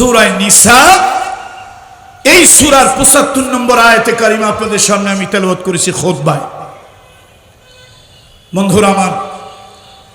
সুরায় নিসা। এই সুরার পঁচাত্তর নম্বর আয়তে কারিমা আপনাদের সামনে আমি করেছি বন্ধুরা আমার,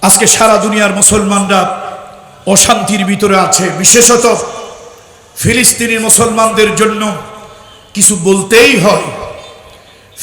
আজকে সারা দুনিয়ার মুসলমানরা অশান্তির ভিতরে আছে। বিশেষত ফিলিস্তিনি মুসলমানদের জন্য কিছু বলতেই হয়।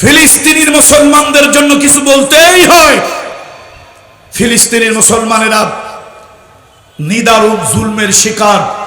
ফিলিস্তিনির মুসলমানদের জন্য কিছু বলতেই হয়। ফিলিস্তিনের মুসলমানেরা নিদারুণ জুলমের শিকার।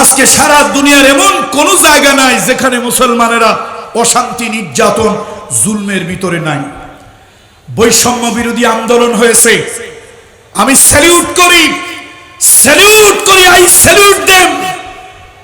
আজকে সারা দুনিয়ার এমন কোন জায়গা নাই যেখানে মুসলমানেরা অশান্তি, নির্যাতন, জুলমের ভিতরে নাই। বৈষম্য বিরোধী আন্দোলন হয়েছে। আমি স্যালিউট করি। স্যালিউট করি আই স্যালিউট দেম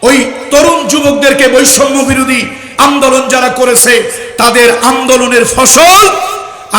ওই তরুণ যুবকদেরকে বৈষম্য বিরোধী আন্দোলন যারা করেছে, তাদের আন্দোলনের ফসল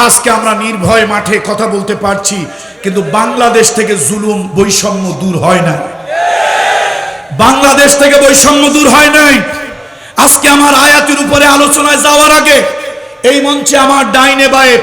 আজকে আমরা নির্ভয় মাঠে কথা বলতে পারছি, কিন্তু বাংলাদেশ থেকে জুলুম, বৈষম্য দূর হয় না বাংলাদেশ থেকে বৈষম্য দূর হয় নাই। আজকে আমার আয়াতের উপরে আলোচনায় যাওয়ার আগে এই মঞ্চে আমার ডাইনে বায়ে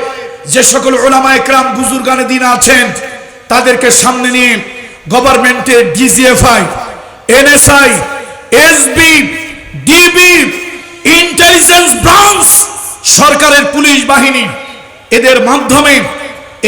যে সকল ওলামা একরাম, বুজুর্গানে দিন আছেন, তাদেরকে সামনে নিয়ে গভর্নমেন্টের DGFI, NSI, SB, DB, intelligence branch, সরকারের পুলিশ বাহিনী, এদের মাধ্যমে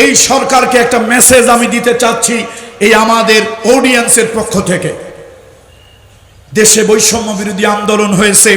এই সরকারকে একটা মেসেজ আমি দিতে চাচ্ছি এই আমাদের অডিয়েন্সের পক্ষ থেকে। দেশে বৈষম্য বিরোধী আন্দোলন হয়েছে।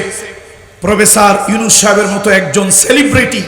প্রফেসর ইউনুস সাহেবের মতো একজন সেলিব্রিটি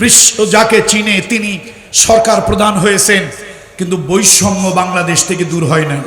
বিশ্ব যাকে চিনে তিনি সরকার প্রধান হয়েছেন, কিন্তু বৈষম্য বাংলাদেশ থেকে দূর হয় নাই।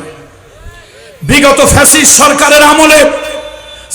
বিগত ফ্যাসিস্ট সরকারের আমলে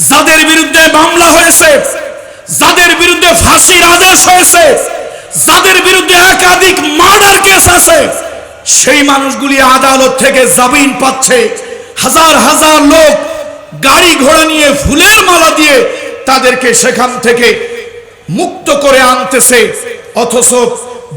যাদের বিরুদ্ধে মামলা হয়েছে, যাদের বিরুদ্ধে ফাঁসির আদেশ হয়েছে, যাদের বিরুদ্ধে একাধিক মার্ডার কেস আছে, সেই মানুষগুলি আদালত থেকে জামিন পাচ্ছে। হাজার হাজার লোক গাড়ি ঘোড়া নিয়ে ফুলের মালা দিয়ে তাদেরকে সেখান থেকে মুক্ত করে আনতেছে। অথচ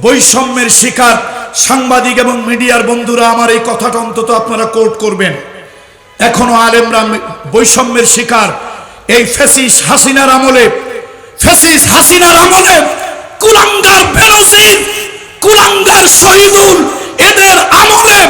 বৈষম্যের শিকার সাংবাদিক এবং মিডিয়ার বন্ধুরা আমার এই কথাটা অন্তত আপনারা কোর্ট করবেন। এখনও আলেমরা বৈষম্যের শিকার। এই ফেসিস হাসিনার আমলে, ফেসিস হাসিনার আমলে কুলাঙ্গার বেনজির, কুলাঙ্গার শহীদুল এদের আমলে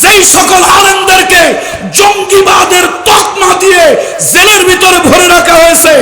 যেই সকল আলেমদেরকে জঙ্গিবাদের তকমা দিয়ে জেলের ভিতরে ভরে রাখা হয়েছে।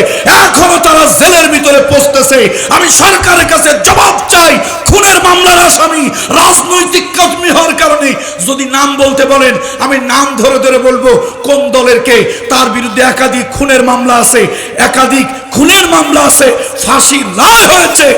এখনও তারা জেলের ভিতরে পৌঁছতেছে। আমি সরকারের কাছে জবাব চাই, খুনের মামলার আসামি, রাজনৈতিক কর্মী হওয়ার কারণে। যদি নাম বলতে বলেন, আমি নাম ধরে ধরে বলব, কোন দলের কে? তার বিরুদ্ধে একাধিক খুনের মামলা আছে, একাধিক খুনের মামলা আছে, ফাঁসি রায় হয়েছে।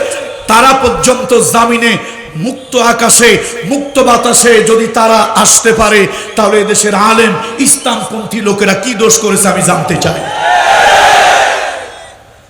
তারা পর্যন্ত জামিনে মুক্ত আকাশে, মুক্ত বাতাসে যদি তারা আসতে পারে, তাহলে দেশের আলেম, ইসলামপন্থী লোকেরা কি দোষ করেছে আমি জানতে চাই।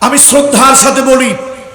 আমি শ্রদ্ধার সাথে বলি,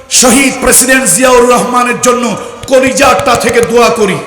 শহীদ প্রেসিডেন্ট জিয়াউর রহমানের জন্য কলিজাটা থেকে দোয়া করি।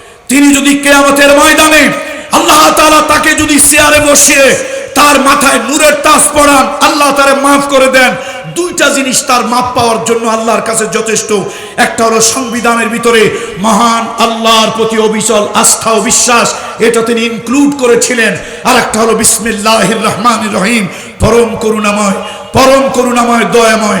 তিনি যদি কেয়ামতের ময়দানে আল্লাহ তাআলা তাকে যদি চেয়ারে বসিয়ে তার মাথায় নূরের তাজ পড়ান আল্লাহ তারে মাফ করে দেন দুইটা জিনিস তার মাপ পাওয়ার জন্য আল্লাহর কাছে যথেষ্ট। একটা হলো সংবিধানের ভিতরে মহান আল্লাহর প্রতি অবিচল আস্থা ও বিশ্বাস, এটা তিনি ইনক্লুড করেছিলেন। আর একটা হলো বিসমিল্লাহির রহমান রহিম, পরম করুণাময় পরম করুণাময়, দয়াময়।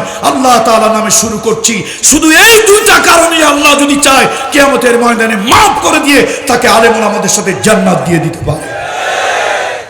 আল্লাহ তাআলা নামে শুরু করছি। শুধু এই দুইটা কারণে আল্লাহ যদি চায়, কেয়ামতের ময়দানে মাফ করে দিয়ে তাকে আলেমুল আমাদের সাথে জান্নাত দিয়ে দিতে পারে।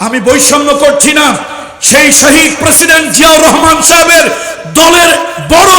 আমি বৈষম্য করছি না। সেই শহীদ প্রেসিডেন্ট জিয়াউর রহমান সাহেবের দলের বড়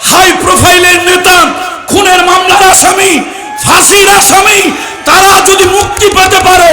হাই প্রোফাইলের নেতা, খুনের মামলার আসামি, ফাঁসির আসামি, তারা যদি মুক্তি পেতে পারে,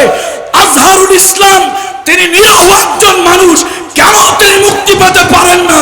আজহারুল ইসলাম, তিনি নিরহ একজন মানুষ, কেন তিনি মুক্তি পেতে পারেন না?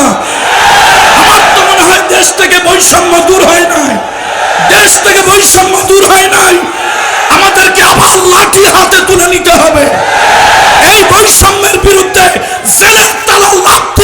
আমার তো মনে হয় দেশ থেকে বৈষম্য দূর হয় নাই। দেশ থেকে বৈষম্য দূর হয় নাই। আমাদেরকে আবার লাঠি হাতে তুলে নিতে হবে। এই বৈষম্যের বিরুদ্ধে জেলের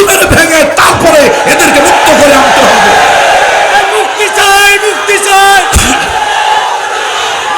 মেরে ভেঙে তারপরে এদেরকে মুক্ত করে আনতে হবে। মুক্তি চাই মুক্তি চাই।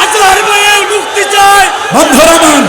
আজহার ভাইয়ের মুক্তি চাই। বন্ধুরামান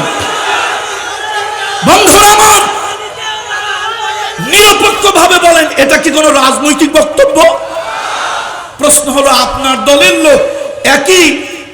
বন্ধুরামান নিরপেক্ষ ভাবে বলেন এটা কি কোনো রাজনৈতিক বক্তব্য? প্রশ্ন হলো আপনার দলের লোক একই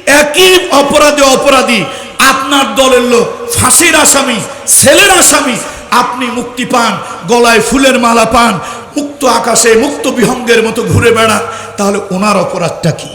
একই অপরাধে অপরাধী। আপনার দলের লোক ফাঁসির আসামি ছেলের আসামি আপনি মুক্তি পান, গলায় ফুলের মালা পান, মুক্ত আকাশে মুক্ত বিহঙ্গের মতো ঘুরে বেড়ান, তাহলে ওনার অপরাধটা কি?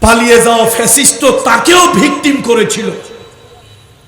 পালিয়ে যাওয়া ফ্যাসিস্ট তাকেও ভিকটিম করেছিল।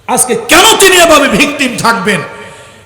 আজকে কেন তিনি এভাবে ভিকটিম থাকবেন?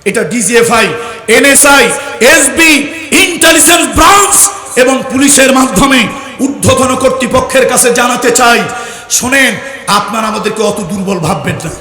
এটা DGFI NSI SB intelligence branch এবং পুলিশের মাধ্যমে ঊর্ধ্বতন কর্তৃপক্ষের কাছে জানাতে চাই। শোনেন, আপনারা আমাদেরকে অত দুর্বল ভাববেন না।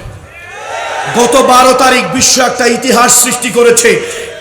গত বারো তারিখ বিশ্ব একটা ইতিহাস সৃষ্টি করেছে।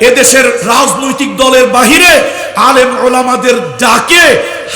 এদেশের রাজনৈতিক দলের বাহিরে আলেম ওলামাদের ডাকে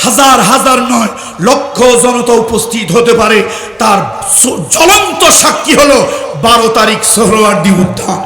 হাজার হাজার নয়, লক্ষ জনতা উপস্থিত হতে পারে। তার জ্বলন্ত সাক্ষী হলো বারো তারিখ সোহরওয়ার্দী উত্থান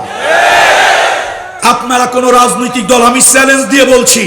আপনারা কোন রাজনৈতিক দল, আমি চ্যালেঞ্জ দিয়ে বলছি।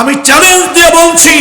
আমি চ্যালেঞ্জ দিয়ে বলছি,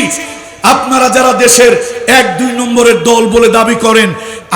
আপনারা যারা দেশের এক, দুই নম্বরের দল বলে দাবি করেন,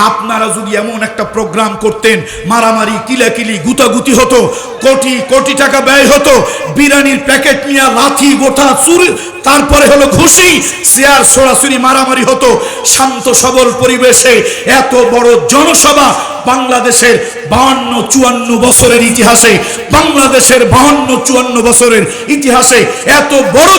আপনারা যদি এমন একটা প্রোগ্রাম করতেন, মারামারি, কিলাকিলি, গুতাগুতি হতো, কোটি কোটি টাকা ব্যয় হতো, বিরিয়ানির প্যাকেট নিয়ে লাথি গোটা চুরি, তারপরে হলো ঘুষি চেয়ার সরাসরি মারামারি হতো, শান্ত সবল পরিবেশে এত বড় জনসভা বাংলাদেশের বাহান্ন, চুয়ান্ন বছরের ইতিহাসে, বাংলাদেশের বাহান্ন, চুয়ান্ন বছরের ইতিহাসে এত বড়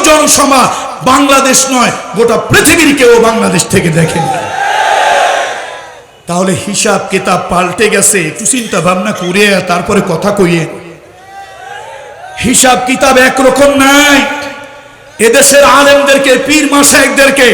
জনসভা বাংলাদেশ নয়, গোটা পৃথিবীর কেউ বাংলাদেশ থেকে দেখেন। তাহলে হিসাব কেতাব পাল্টে গেছে, একটু চিন্তা ভাবনা করে তারপরে কথা কইয়ে। হিসাব কিতাব একরকম নাই। এদেশের আলেমদেরকে, পীর মাসায়কদেরকে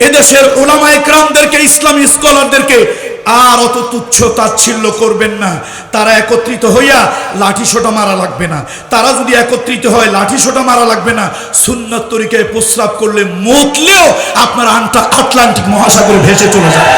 এদেশের ওলামা একরামদেরকে, ইসলামী স্কলারদেরকে আর অত তুচ্ছ তাচ্ছিল্য করবেন না। তারা একত্রিত হইয়া লাঠি সোটা মারা লাগবে না। তারা যদি একত্রিত হয়, লাঠি সোটা মারা লাগবে না। সুন্নত তরিকায় প্রস্রাব করলে মতলেও আপনার আনটা আটলান্টিক মহাসাগরে ভেসে চলে যাবে।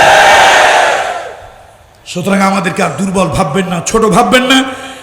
সুতরাং আমাদেরকে আর দুর্বল ভাববেন না, ছোট ভাববেন না।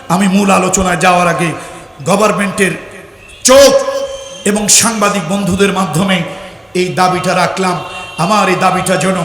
আমি মূল আলোচনায় যাওয়ার আগে গভর্নমেন্টের চোখ এবং সাংবাদিক বন্ধুদের মাধ্যমে এই দাবিটা রাখলাম। আমার এই দাবিটা যেন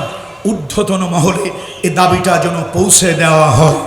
ঊর্ধ্বতন মহলে এই দাবিটা যেন পৌঁছে দেওয়া হয়।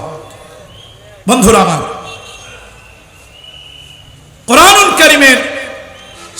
বন্ধুরা আমার, কোরআনুল করিমের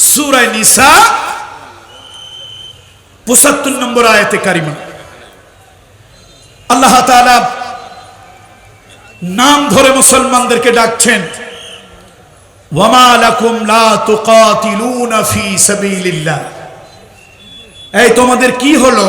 সুরায় নিসা পঁচাত্তর নম্বর আয়াতে কারিমা। আল্লাহ তাআলা নাম ধরে মুসলমানদেরকে ডাকছেন সাবিলিল্লাহ। এই তোমাদের কি হলো?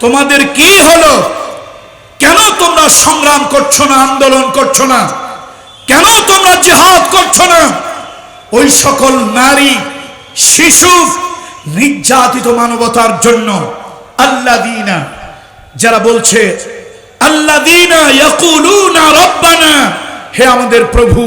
তোমাদের কি হলো? কেন তোমরা সংগ্রাম করছ না, আন্দোলন করছ না? কেন তোমরা জেহাদ করছ না? ওই সকল নারী, শিশু, নির্যাতিত মানবতার জন্য আল্লাদিনা যারা বলছে ইয়াকুলুনা রব্বানা, হে আমাদের প্রভু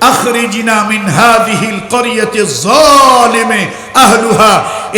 আখরিজিনা মিন হাদিহিল করিয়াতি যালিমে আহলুহা।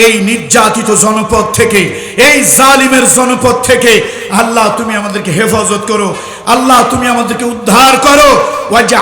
এই নির্যাতিত জনপদ থেকে, এই জালিমের জনপদ থেকে আল্লাহ তুমি আমাদেরকে হেফাজত করো, আল্লাহ তুমি আমাদেরকে উদ্ধার করো।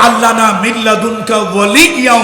আল্লানা মিল্লাদুনকা ওয়ালিয়াও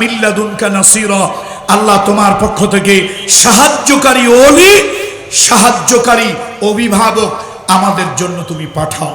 মিল্লাদুনকা নাসিরা। আল্লাহ তোমার পক্ষ থেকে সাহায্যকারী অলি সাহায্যকারী অভিভাবক আমাদের জন্য তুমি পাঠাও।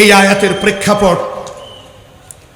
এই আয়াতের প্রেক্ষাপট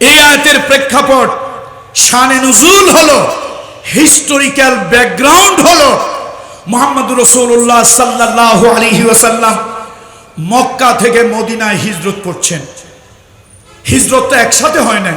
এই আয়াতের প্রেক্ষাপট, শানে নজুল হলো হিস্টোরিক্যাল ব্যাকগ্রাউন্ড হলো মোহাম্মদ রসুল্লাহ সাল্লাহ আলহি ওয়াসাল্লাম মক্কা থেকে মদিনায় হিজরত করছেন। হিজরত তো একসাথে হয় না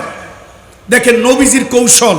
দেখেন নবীজির কৌশল।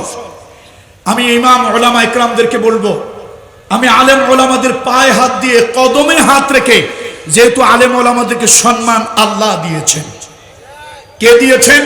আমি ইমাম ওলামা ইকরামদেরকে বলব, আমি আলেম ওলামাদের পায়ে হাত দিয়ে কদমে হাত রেখে, যেহেতু আলেম ওলামাদেরকে সম্মান আল্লাহ দিয়েছেন। কে দিয়েছেন?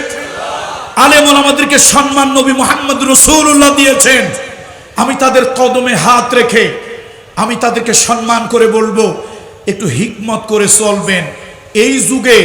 আলেম আমাদেরকে সম্মান নবী মোহাম্মদ রসুল্লাহ দিয়েছেন। আমি তাদের কদমে হাত রেখে, আমি তাদেরকে সম্মান করে বলব, একটু হিকমত করে চলবেন। এই যুগে,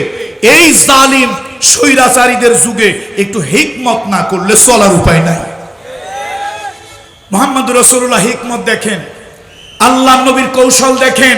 এই জালিম স্বৈরাচারীদের যুগে একটু হিকমত না করলে চলার উপায় নাই। মোহাম্মদ রসুল্লাহ হিকমত দেখেন, আল্লাহ নবীর কৌশল দেখেন,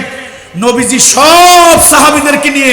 নবীজি সব সাহাবিদেরকে নিয়ে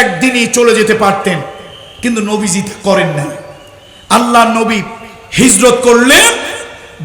একদিনই চলে যেতে পারতেন, কিন্তু নবীজি করেন না আল্লাহ নবী হিজরত করলেন,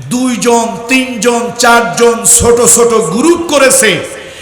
দুইজন, তিনজন, চারজন ছোট ছোট গ্রুপ করেছে।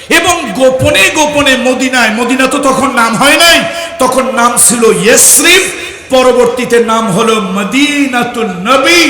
এবং গোপনে গোপনে মদিনায়, মদিনা তো তখন নাম হয় নাই, তখন নাম ছিল ইয়েসরিফ, পরবর্তীতে নাম হলো মদিনাতুল নবী,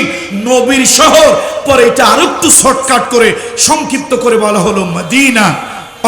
নবীর শহর। পরে এটা আরেকটু শর্টকাট করে, সংক্ষিপ্ত করে বলা হলো মদিনা।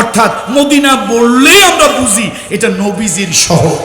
অর্থাৎ মদিনা বললে আমরা বুঝি এটা নবীজির শহর।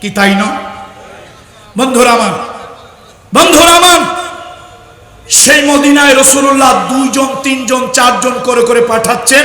কি তাই না বন্ধুরা আমার বন্ধুরা আমার সেই মদিনায় রসুল্লাহ দুইজন, তিনজন, চারজন করে করে পাঠাচ্ছেন।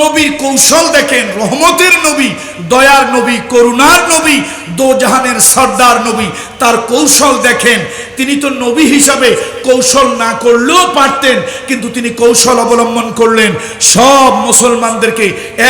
নবীর কৌশল দেখেন, রহমতের নবী, দয়ার নবী, করুণার নবী, দোজাহানের সর্দার নবী, তার কৌশল দেখেন। তিনি তো নবী হিসাবে কৌশল না করলেও পারতেন, কিন্তু তিনি কৌশল অবলম্বন করলেন। সব মুসলমানদেরকে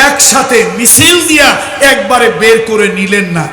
একসাথে মিছিল দিয়া একবারে বের করে নিলেন না।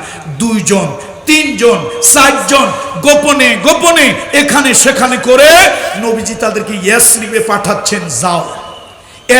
দুইজন তিনজন, চারজন গোপনে গোপনে এখানে সেখানে করে নবীজি তাদেরকে ইয়াসরিবে পাঠাচ্ছেন, যাও।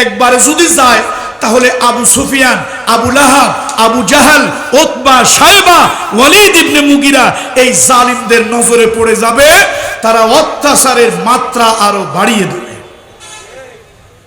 একবারে যদি যায়, তাহলে আবু সুফিয়ান, আবু লাহাব, আবু জাহাল ওতবা সাহেবা ওয়ালিদ ইবনে মুগিরা এই জালিমদের নজরে পড়ে যাবে, তারা অত্যাচারের মাত্রা আরও বাড়িয়ে দেবে।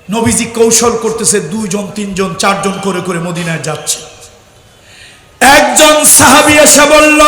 নবীজি কৌশল করতেছে, দুইজন, তিনজন, চারজন করে করে মদিনায় যাচ্ছে। একজন সাহাবি এসে বলল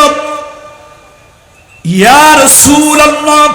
ইয়ার রাসূলুল্লাহ,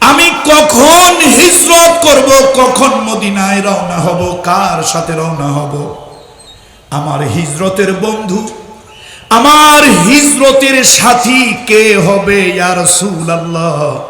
আমি কখন হিজরত করব, কখন মদিনায় রওনা হব, কার সাথে রওনা হব? আমার হিজরতের বন্ধু, আমার হিজরতের সাথী কে হবে, ইয়া রাসূলুল্লাহ?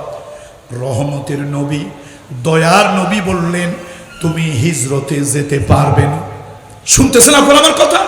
রহমতের নবী, দয়ার নবী বললেন, তুমি হিজরতে যেতে পারবে না। শুনতেছেন আপনার আমার কথা?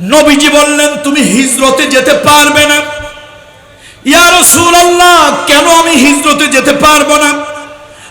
নবীজি বললেন, তুমি হিজরতে যেতে পারবে না। ইয়া রাসূলুল্লাহ, কেন আমি হিজরতে যেতে পারব না?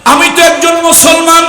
আমি তো একজন মুসলমান।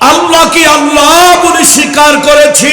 আল্লাহ কি আল্লাহ বলে স্বীকার করেছি?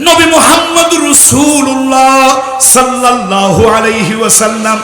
নবী মুহাম্মদ রাসূলুল্লাহ সাল্লাল্লাহু আলাইহি ওয়াসাল্লাম,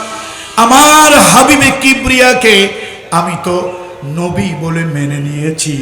আমার হাবিবে কিবরিয়াকে আমি তো নবী বলে মেনে নিয়েছি।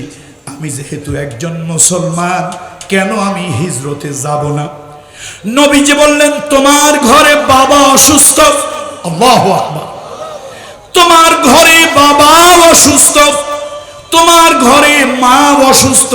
আমি যেহেতু একজন মুসলমান, কেন আমি হিজরতে যাব না? নবীজি বললেন, তোমার ঘরে বাবা অসুস্থ? আল্লাহু তোমার ঘরে বাবা অসুস্থ? তোমার ঘরে মা অসুস্থ?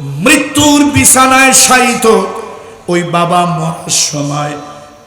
মৃত্যুর বিছানায় শায়িত? ওই বাবা মরার সময়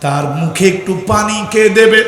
তার মুখে একটু পানি কে দেবে।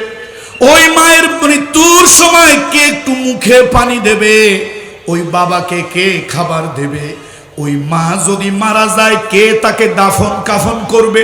ওই মায়ের মৃত্যুর সময় কে একটু মুখে পানি দেবে? ওই বাবাকে কে খাবার দেবে? ওই মা যদি মারা যায়, কে তাকে দাফন কাফন করবে?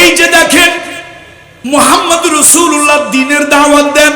এই যে দেখেন, মোহাম্মদ রসুল্লাহ দিনের দাওয়াত দেন।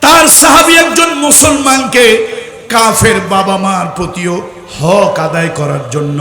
তার সাহাবি একজন মুসলমানকে কাফের বাবা মার প্রতিও হক আদায় করার জন্য,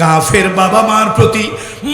কাফের বাবা মার প্রতি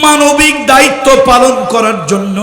মানবিক দায়িত্ব পালন করার জন্য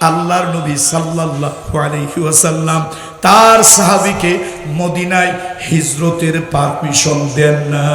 আল্লাহর নবী সাল্লাল্লাহু আলাইহি ওয়াসাল্লাম তার সাহাবীকে মদিনায় হিজরতের পারমিশন দেন না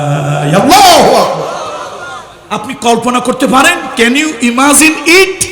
আপনি কল্পনা করতে পারেন can you imagine it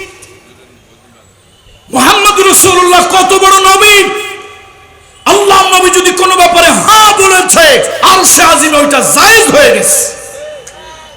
Muhammad Rasulullah কত বড় নবী! আল্লাহ নবী যদি কোনো ব্যাপারে হ্যাঁ বলেছে আল শাহিন ওইটা জায়েজ হয়ে গেছে।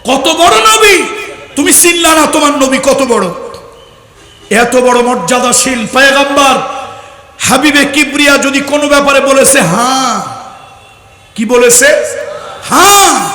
কত বড় নবী! তুমি চিনলা না তোমার নবী কত বড়? এত বড় মর্যাদাশীল পায়গাম্বার। হাবিবে কিবরিয়া যদি কোনো ব্যাপারে বলেছে হ্যাঁ। কি বলেছে? হ্যাঁ।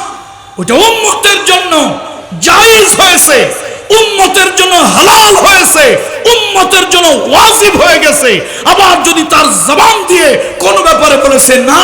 ওটা উম্মতের জন্য জায়েজ হয়েছে। উম্মতের জন্য হালাল হয়েছে। উম্মতের জন্য ওয়াজিব হয়ে গেছে। আবার যদি তার জবান দিয়ে কোন ব্যাপারে বলেছে, না।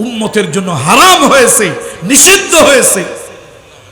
উম্মতের জন্য হারাম হয়েছে, নিষিদ্ধ হয়েছে।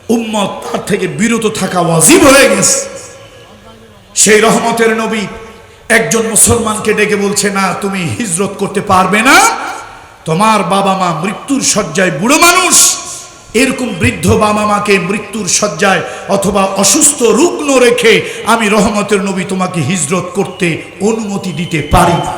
উম্মত তার থেকে বিরত থাকা ওয়াজিব হয়ে গেছে। সেই রহমতের নবী একজন মুসলমানকে ডেকে বলছে, না, তুমি হিজরত করতে পারবে না। তোমার বাবা মা মৃত্যুর শয্যায় বুড়ো মানুষ। এরকম বৃদ্ধ বাবা মাকে মৃত্যুর শয্যায় অথবা অসুস্থ রুগ্ন রেখে আমি রহমতের নবী তোমাকে হিজরত করতে অনুমতি দিতে পারি না।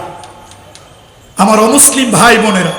আমার অমুসলিম ভাই বোনেরা,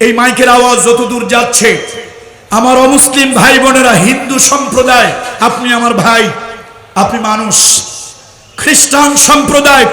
এই মাইকের আওয়াজ যতদূর যাচ্ছে, আমার অমুসলিম ভাই বোনেরা, হিন্দু সম্প্রদায়, আপনি আমার ভাই, আপনি মানুষ। খ্রিস্টান সম্প্রদায়,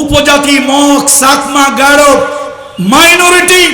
উপজাতি, মগ, সাকমা গাঢ় মাইনরিটি,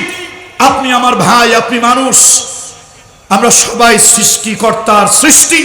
আপনি আমার ভাই, আপনি মানুষ। আমরা সবাই সৃষ্টিকর্তার সৃষ্টি।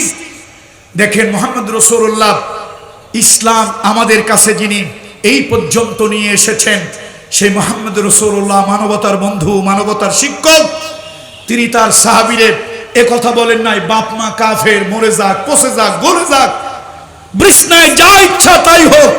দেখেন মোহাম্মদ রসুল্লাহ ইসলাম আমাদের কাছে যিনি এই পর্যন্ত নিয়ে এসেছেন, সেই মোহাম্মদ রসুল্লাহ মানবতার বন্ধু, মানবতার শিক্ষক। তিনি তার সাহাবিরে কথা বলেন নাই, বাপ মা কাফের, মরে যাক, পচে যাক, গলে যাক বৃষ্ণায় যা ইচ্ছা তাই হোক।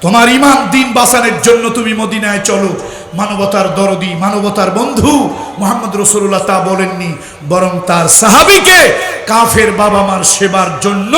তোমার ইমান দিন বাঁচানোর জন্য তুমি মদিনায় চলো। মানবতার দরদি, মানবতার বন্ধু মোহাম্মদ রসুল্লাহ তা বলেননি, বরং তার সাহাবিকে কাফের বাবা মার সেবার জন্য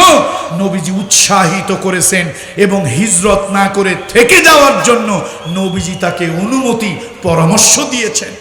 নবীজি উৎসাহিত করেছেন এবং হিজরত না করে থেকে যাওয়ার জন্য নবীজি তাকে অনুমতি, পরামর্শ দিয়েছেন।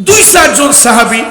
দুই চারজন সাহাবি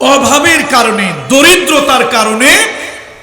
অভাবের কারণে, দরিদ্রতার কারণে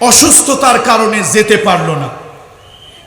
অসুস্থতার কারণে যেতে পারল না।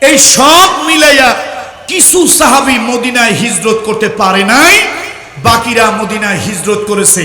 এই সব মিলাইয়া কিছু সাহাবি মদিনায় হিজরত করতে পারে নাই, বাকিরা মদিনায় হিজরত করেছে।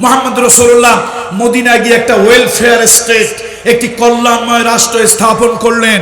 মোহাম্মদ রসুল্লাহ মদিনায় গিয়ে একটা ওয়েলফেয়ার স্টেট একটি কল্যাণময় রাষ্ট্র স্থাপন করলেন।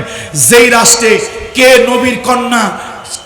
যেই রাষ্ট্রে কে নবীর কন্যা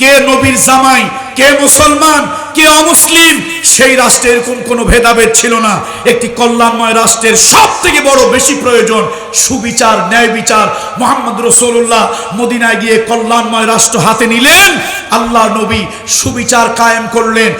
কে নবীর জামাই, কে মুসলমান, কে অমুসলিম, সেই রাষ্ট্রে এরকম কোনো ভেদাভেদ ছিল না। একটি কল্যাণময় রাষ্ট্রের সব থেকে বড় বেশি প্রয়োজন সুবিচার ন্যায় বিচার মোহাম্মদ রসুল্লাহ মদিনায় গিয়ে কল্যাণময় রাষ্ট্র হাতে নিলেন, আল্লাহ নবী সুবিচার কায়েম করলেন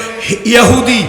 ইয়াহুদি,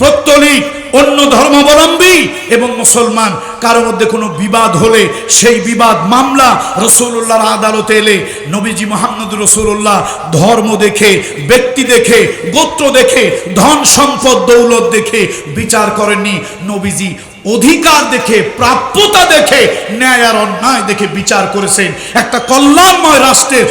প্রত্যলিক অন্য ধর্মাবলম্বী এবং মুসলমান কারোর মধ্যে কোনো বিবাদ হলে সেই বিবাদ মামলা রসুল্লাহর আদালতে এলে নবীজি মোহাম্মদ রসুল্লাহ ধর্ম দেখে, ব্যক্তি দেখে, গোত্র দেখে, ধন সম্পদ দৌলত দেখে বিচার করেননি। নবীজি অধিকার দেখে, প্রাপ্যতা দেখে, ন্যায় আর অন্যায় দেখে বিচার করেছেন। একটা কল্যাণময় রাষ্ট্রের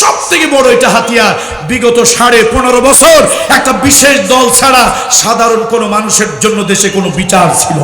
সব থেকে বড় এটা হাতিয়ার। বিগত সাড়ে পনেরো বছর একটা বিশেষ দল ছাড়া সাধারণ কোনো মানুষের জন্য দেশে কোনো বিচার ছিল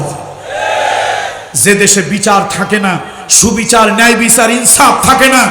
যে দেশে বিচার থাকে না সুবিচার ন্যায় বিচার ইনসাফ থাকে না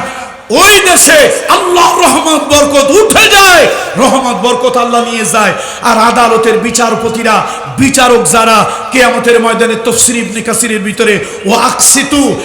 ওই দেশে আল্লাহ রহমত, বরকত উঠে যায়। রহমত, বরকত আল্লাহ নিয়ে যায়। আর আদালতের বিচারপতিরা, বিচারক যারা, কেয়ামতের ময়দানে তফসির ইবনে ভিতরে ও আকসিতু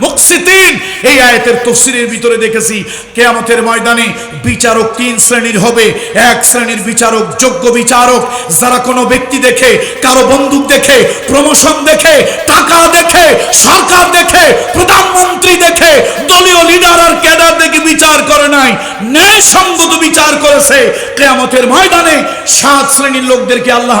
মুকসিতিন। এই তফসিরের ভিতরে দেখেছি, কেয়ামতের ময়দানে বিচারক তিন শ্রেণির হবে। এক শ্রেণির বিচারক, যোগ্য বিচারক, যারা কোনো ব্যক্তি দেখে, কারও বন্দুক দেখে প্রমোশন দেখে, টাকা দেখে, সরকার দেখে, প্রধানমন্ত্রী দেখে দলীয় লিডার আর ক্যাডার দেখে বিচার করে নাই। ন্যায় সঙ্গত বিচার করেছে। কেয়ামতের ময়দানে সাত শ্রেণির লোকদেরকে আল্লাহ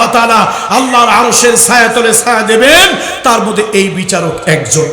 তাআলা আল্লাহর আরশের ছায়াতলে ছায়া দেবেন। তার মধ্যে এই বিচারক একজন।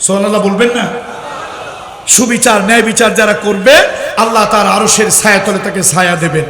সোহানাল্লাহ বলবেন না? সুবিচার ন্যায় বিচার যারা করবে, আল্লাহ তার আরশের ছায়াতলে তাকে ছায়া দেবেন।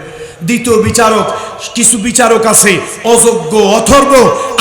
দ্বিতীয় বিচারক, কিছু বিচারক আছে, অযোগ্য, অথর্ব,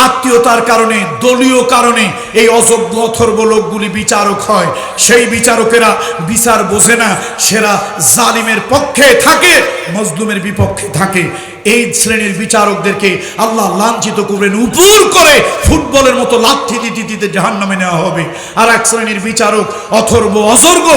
আত্মীয়তার কারণে, দলীয় কারণে এই অযোগ্য, অথর্ব লোকগুলি বিচারক হয়। সেই বিচারকেরা বিচার বোঝে না, সেরা জালিমের পক্ষে থাকে, মজলুমের বিপক্ষে থাকে। এই শ্রেণির বিচারকদেরকে আল্লাহ লাঞ্ছিত করবেন, উপর করে ফুটবলের মতো লাথি দিতে দিতে জাহান নামে নেওয়া হবে। আর এক শ্রেণির বিচারক, অথর্ব অসর্গ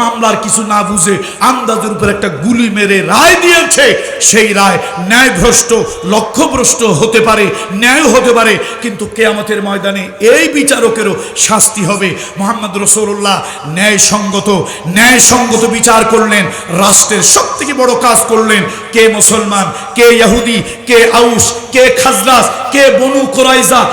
মামলার কিছু না বুঝে আন্দাজের উপর একটা গুলি মেরে রায় দিয়েছে। সেই রায় ন্যায়ভ্রষ্ট, লক্ষ্যভ্রষ্ট হতে পারে, ন্যায় হতে পারে, কিন্তু কেয়ামতের ময়দানে এই বিচারকেরও শাস্তি হবে। মোহাম্মদ রসুল্লাহ ন্যায়সঙ্গত ন্যায়সঙ্গত বিচার করলেন, রাষ্ট্রের সব থেকে বড় কাজ করলেন, কে মুসলমান, কে ইহুদি কে আউস, কে খাজরাস কে বনু কোরাইজা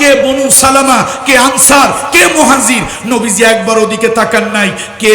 কে বনু সালামা, কে আনসার, কে মুহাজির। নবীজি একবার ওদিকে তাকান নাই, কে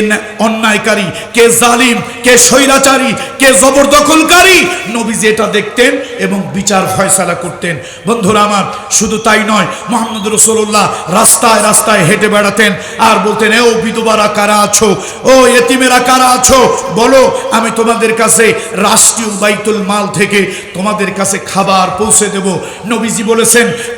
অন্যায়কারী, কে জালিম, কে স্বৈরাচারী, কে জবরদখলকারী। নবীজি এটা দেখতেন এবং বিচার ফয়সালা করতেন। বন্ধুরা আমার, শুধু তাই নয়, মোহাম্মদ রসুল্লাহ রাস্তায় রাস্তায় হেঁটে বেড়াতেন আর বলতেন ও বিধবারা কারা আছো? ও এতিমেরা কারা আছো? বলো, আমি তোমাদের কাছে রাষ্ট্রীয় বাইতুল মাল থেকে তোমাদের কাছে খাবার পৌঁছে দেব। নবীজি বলেছেন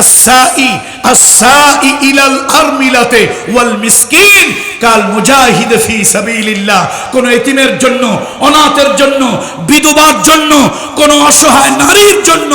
আসাই আসাই ইলাল আরমিলাতে ওয়াল মিসকিন। কাল মুজাহিদ ফি সাবিলিল্লাহ। কোন এতিমের জন্য, অনাথের জন্য, বিধবার জন্য, কোন অসহায় নারীর জন্য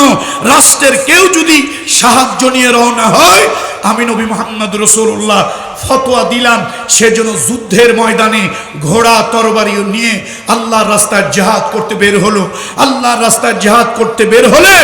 রাষ্ট্রের কেউ যদি সাহায্য নিয়ে রওনা হয়, আমি নবী মোহাম্মদ রসুল্লাহ ফতোয়া দিলাম সেজন্য যুদ্ধের ময়দানে ঘোড়া, তরবারি নিয়ে আল্লাহর রাস্তায় জেহাদ করতে বের হলো। আল্লাহর রাস্তায় জেহাদ করতে বের হলে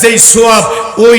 যেই সোয়াব, ওই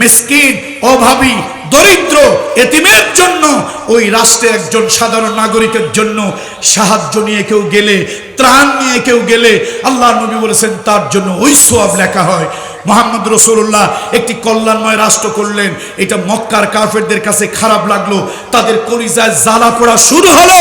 মেসকিন, অভাবী দরিদ্র এতিমের জন্য, ওই রাষ্ট্রে একজন সাধারণ নাগরিকের জন্য সাহায্য নিয়ে কেউ গেলে, ত্রাণ নিয়ে কেউ গেলে, আল্লাহ নবী বলেছেন, তার জন্য ওই সোয়াব লেখা হয়। মোহাম্মদ রসুল্লাহ একটি কল্যাণময় রাষ্ট্র করলেন। এটা মক্কার কাফেরদের কাছে খারাপ লাগল। তাদের কলিজায় জ্বালা পড়া শুরু হলো।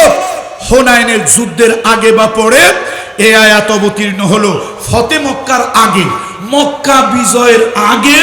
হোনাইনের যুদ্ধের আগে বা পরে এ আয়াত অবতীর্ণ হলো। ফতে মক্কার আগে, মক্কা বিজয়ের আগে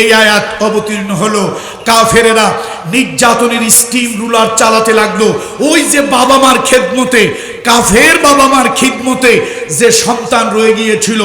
এই আয়াত অবতীর্ণ হলো। কাফেরেরা নির্যাতনের স্টিম রুলার চালাতে লাগল। ওই যে বাবা মার খেদমতে, কাফের বাবা মার খিদমতে যে সন্তান রয়ে গিয়েছিল,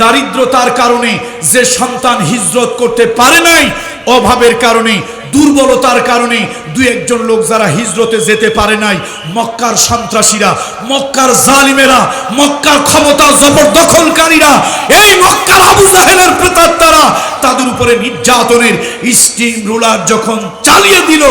দারিদ্রতার কারণে যে সন্তান হিজরত করতে পারে নাই, অভাবের কারণে দুর্বলতার কারণে দু একজন লোক যারা হিজরতে যেতে পারে নাই, মক্কার সন্ত্রাসীরা, মক্কার জালিমেরা, মক্কার ক্ষমতা জবরদখলকারীরা, এই মক্কার আবু জাহেলের প্রেতাত্মারা, তাদের উপরে নির্যাতনের স্টিম রুলার যখন চালিয়ে দিল,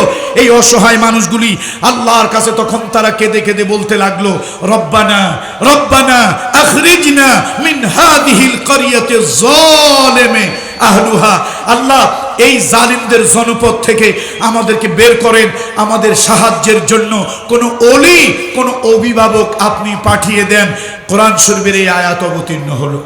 এই অসহায় মানুষগুলি আল্লাহর কাছে তখন তারা কেঁদে কেঁদে বলতে লাগল, রব্বানা রব্বানা, আখরিজনা মিন হাদিহিল করিয়াতে জলেমে আহলুহা। আল্লাহ এই জালিমদের জনপদ থেকে আমাদেরকে বের করেন। আমাদের সাহায্যের জন্য কোনো অলি কোনো অভিভাবক আপনি পাঠিয়ে দেন। কোরআন শরীফের এই আয়াত অবতীর্ণ হলো।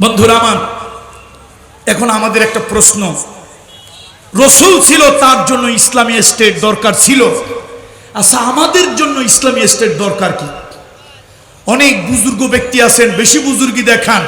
বন্ধুরা আমার, এখন আমাদের একটা প্রশ্ন। রসুল ছিল, তার জন্য ইসলামী স্টেট দরকার ছিল। আচ্ছা আমাদের জন্য ইসলামী স্টেট দরকার কি? অনেক বুজুর্গ ব্যক্তি আছেন, বেশি বুজুর্গি দেখান।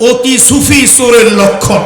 অতি সুফি চোরের লক্ষণ।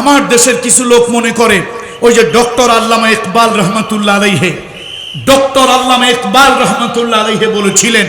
আমার দেশের কিছু লোক মনে করে, ওই যে ডক্টর আল্লামা ইকবাল রহমতুল্লা আলাইহে। ডক্টর আল্লামা ইকবাল রহমতুল্লা আলাইহে বলেছিলেন,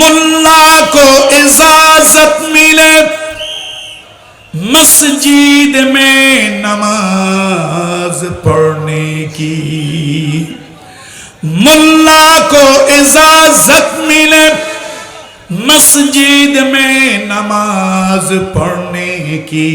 মোল্লা ইজাজত মিলে মসজিদ মে নমাজ পড়নে কি। মোল্লা কো ইজাজত মিলে मस्जिद में नमाज पढ़ने की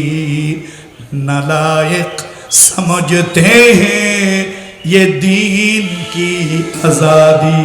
नलायक समझते हैं ये দিন কি আজাদি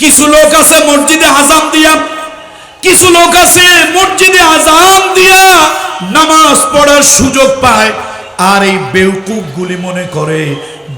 কিছু লোক আছে মসজিদে আজান দিয়া কিছু লোক আছে মসজিদে আজান দিয়া নামাজ পড়ার সুযোগ পায় আর এই বেউকুফ গুলি মনে করে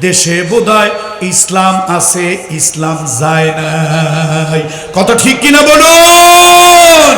দেশে বোধহয় ইসলাম আছে ইসলাম যায় নাই। কথা ঠিক কিনা বলুন?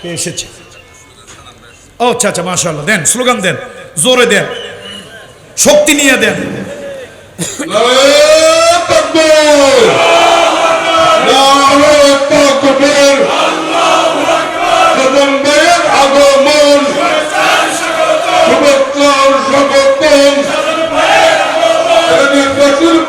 কে এসেছে? ও আচ্ছা আচ্ছা মাশাআল্লাহ দেন স্লোগান দেন জোরে দেন শক্তি নিয়ে দেন।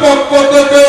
পক্ষ থেকে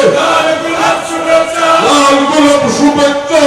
লাল গোলাপ শুভেচ্ছা।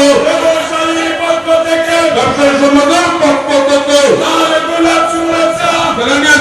ব্যবসায়ী সমাজের পক্ষ থেকে।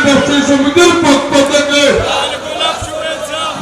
ব্যবসায়ী সমিতির পক্ষ থেকে।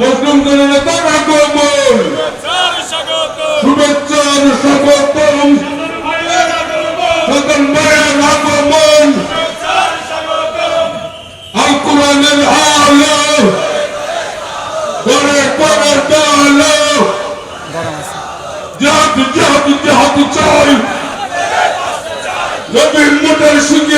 মুসলিম জনতার আগমন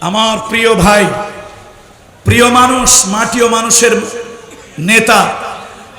আমার প্রিয় ভাই, প্রিয় মানুষ, মাটিও মানুষের নেতা,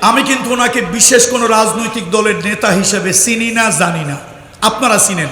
আমি কিন্তু ওনাকে বিশেষ কোনো রাজনৈতিক দলের নেতা হিসেবে চিনি না, জানি না। আপনারা চিনেন।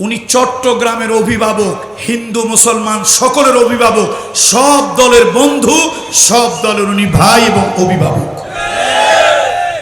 উনি চট্টগ্রামের অভিভাবক, হিন্দু, মুসলমান, সকলের অভিভাবক, সব দলের বন্ধু, সব দলের উনি ভাই এবং অভিভাবক।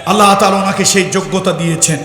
আল্লাহ তাআলা ওনাকে সেই যোগ্যতা দিয়েছেন।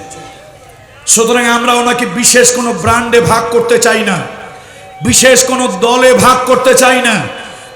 সুতরাং আমরা ওনাকে বিশেষ কোনো ব্র্যান্ডে ভাগ করতে চাই না। বিশেষ কোনো দলে ভাগ করতে চাই না।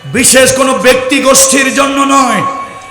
বিশেষ কোনো ব্যক্তি গোষ্ঠীর জন্য নয়।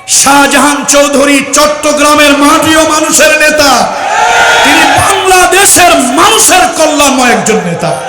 শাহজাহান চৌধুরী চট্টগ্রামের মাটি ও মানুষের নেতা। তিনি বাংলাদেশের মানুষের কল্যাণময় একজন নেতা।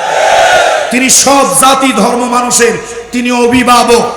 তিনি সব জাতি, ধর্ম, মানুষের। তিনি অভিভাবক,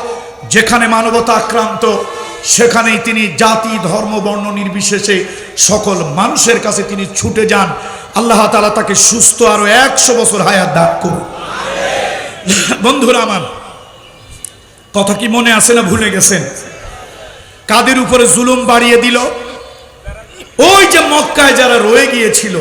যেখানে মানবতা আক্রান্ত। সেখানেই তিনি জাতি, ধর্ম, বর্ণ নির্বিশেষে সকল মানুষের কাছে তিনি ছুটে যান। আল্লাহ তালা তাকে সুস্থ আরও একশো বছর হায়াত দান করুন। বন্ধুরা আমার, কথা কি মনে আছে না ভুলে গেছেন? কাদের উপরে জুলুম বাড়িয়ে দিল? ওই যে মক্কায় যারা রয়ে গিয়েছিল,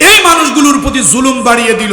এই মানুষগুলোর প্রতি জুলুম বাড়িয়ে দিল।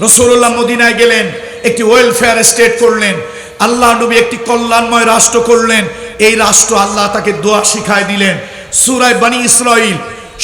রসুল্লাহ মদিনায় গেলেন, একটি ওয়েলফেয়ার স্টেট করলেন। আল্লাহ নবী একটি কল্যাণময় রাষ্ট্র করলেন। এই রাষ্ট্র আল্লাহ তাকে দোয়া শিখায় দিলেন। সুরায় বানি ইসরাইল,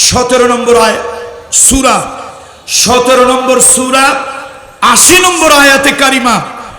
সতেরো নম্বর আয় সুরা, সতেরো নম্বর সুরা, আশি নম্বর আয়াতে কারিমা।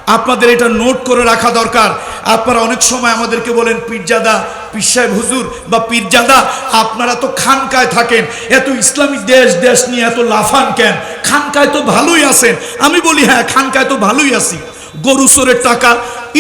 আপনাদের এটা নোট করে রাখা দরকার। আপনারা অনেক সময় আমাদেরকে বলেন, পীরজাদা, পীর হুজুর বা পীরজাদা, আপনারা তো খানকায় থাকেন। এত ইসলামিক দেশ দেশ নিয়ে এত লাফান কেন? খানকায় তো ভালোই আছেন। আমি বলি হ্যাঁ খানকায় তো ভালোই আছি। গরু চোরের টাকা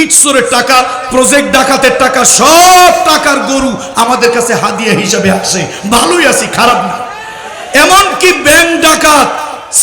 ইট টাকা প্রজেক্ট ডাকাতের টাকা, সব টাকার গরু আমাদের কাছে হাদিয়া হিসাবে আসে। ভালোই আছি, খারাপ না। এমনকি ব্যাংক ডাকাত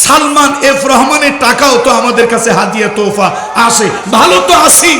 সালমান এফ রহমানের টাকাও তো আমাদের কাছে হাদিয়া তোফা আসে। ভালো তো আসি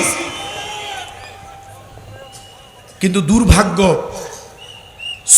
কিন্তু দুর্ভাগ্য,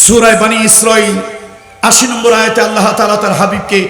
সুরায় বানী ইসরাইল, আশি নম্বর আয়াতে আল্লাহ তাআলা তার হাবিবকে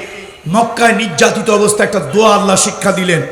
মক্কায় নির্যাতিত অবস্থা একটা দোয়া আল্লাহ শিক্ষা দিলেন।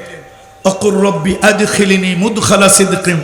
অকুর রব্বি আদখিলিনি মুদখালা সিদকিম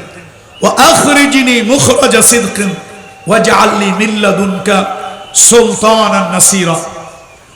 ওয়া আখরিজনি মুখরাজা সিদকিম ওয়াজআলনি মিন লাদুনকা সুলতানান নাসীরা।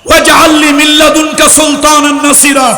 ওয়াজআলনি মিন লাদুনকা সুলতানান নাসীরা।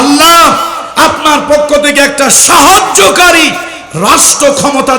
আল্লাহ আপনার পক্ষ থেকে একটা সাহায্যকারী রাষ্ট্র ক্ষমতা